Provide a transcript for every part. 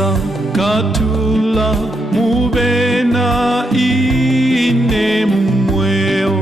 sakathula mube mubena ine mmweo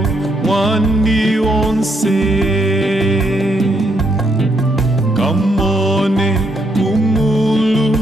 wandi onse. Kamone umulu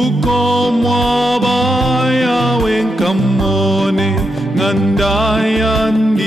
ukomwa bayawe kamone ngandayani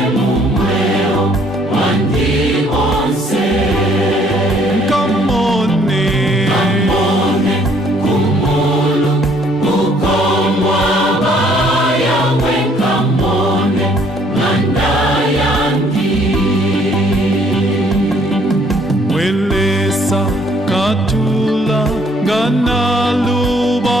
Welesa katula ganaluba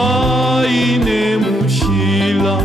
ine mushila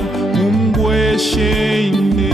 umgwesheine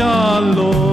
shalom.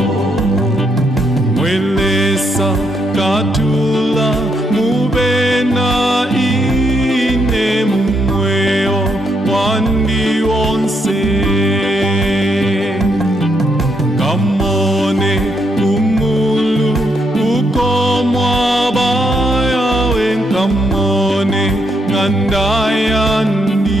ngandayandi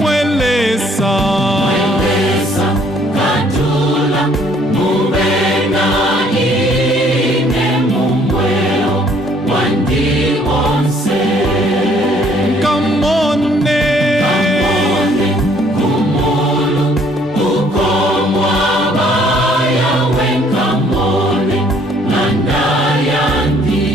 mwelesa.